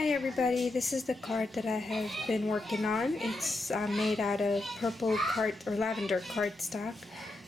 Hi everybody, this is the card that I have been working on. It's uh, made out of purple card or lavender cardstock,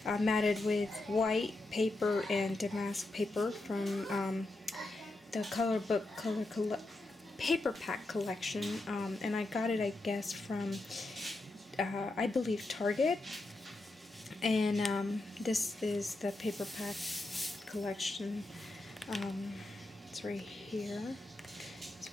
uh, matted with white paper and damask paper from um, the Colorbok Color Paper Pack collection, um, and I got it, I guess, from uh, I believe Target. And um, this is the paper pack collection. Um, it's right here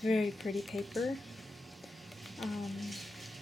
very pretty paper. Um,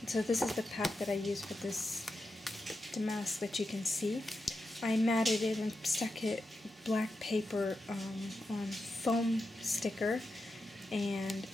so this is the pack that I use for this damask that you can see. I matted it and stuck it black paper um, on foam sticker and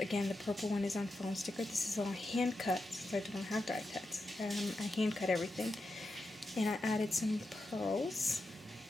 again the purple one is on foam sticker. This is all hand cut since I don't have die cuts. Um, I hand cut everything and I added some pearls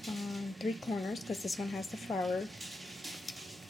on three corners because this one has the flower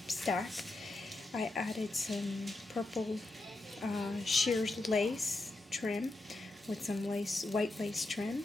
stack I added some purple uh, lace trim with some lace, white lace trim.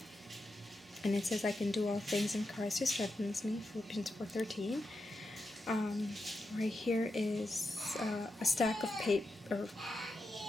And it says I can do all things in Christ who strengthens me, Philippians 4.13. Um, right here is uh, a stack of paper,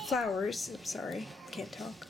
flowers, I'm sorry, can't talk.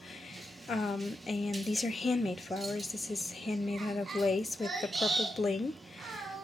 Um, and these are handmade flowers. This is handmade out of lace with the purple bling.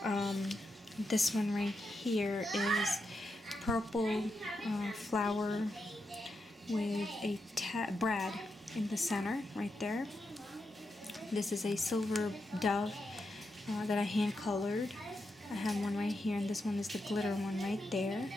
Um, this one right here is purple uh, flower with a brad in the center right there. This is a silver dove uh, that I hand colored. I have one right here and this one is the glitter one right there.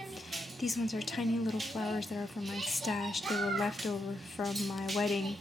These ones are tiny little flowers that are from my stash. They were left over from my wedding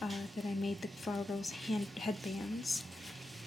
uh, that I made the flower hand headbands.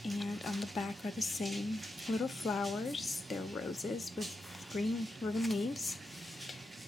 And on the back are the same little flowers. They're roses with green ribbon leaves.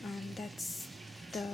Um, that's the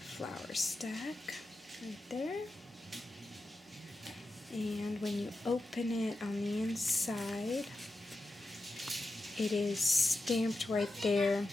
flower stack right there. And when you open it on the inside, it is stamped right there.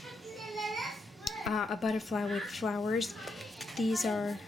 Uh, a butterfly with flowers. These are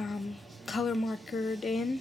um, color markered in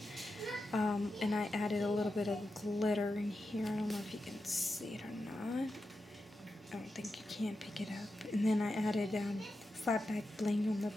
and I added a little bit of glitter in here. I don't know if you can see it or not. I don't think you can pick it up. And then I added um, flat back bling on the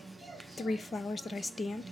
three flowers that I stamped.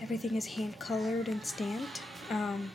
Everything is hand colored and stamped. Um,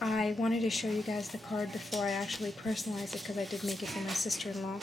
I wanted to show you guys the card before I actually personalized it because I did make it for my sister-in-law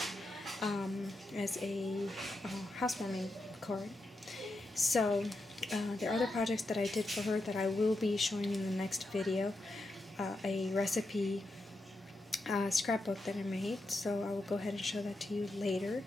um, as a uh, housewarming card. So uh, there are other projects that I did for her that I will be showing in the next video. Uh, a recipe uh, scrapbook that I made, so I will go ahead and show that to you later.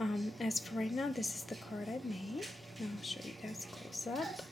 Um, as for right now, this is the card I made. I'll show you guys close up.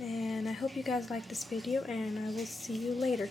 And I hope you guys like this video, and I will see you later.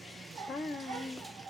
Bye!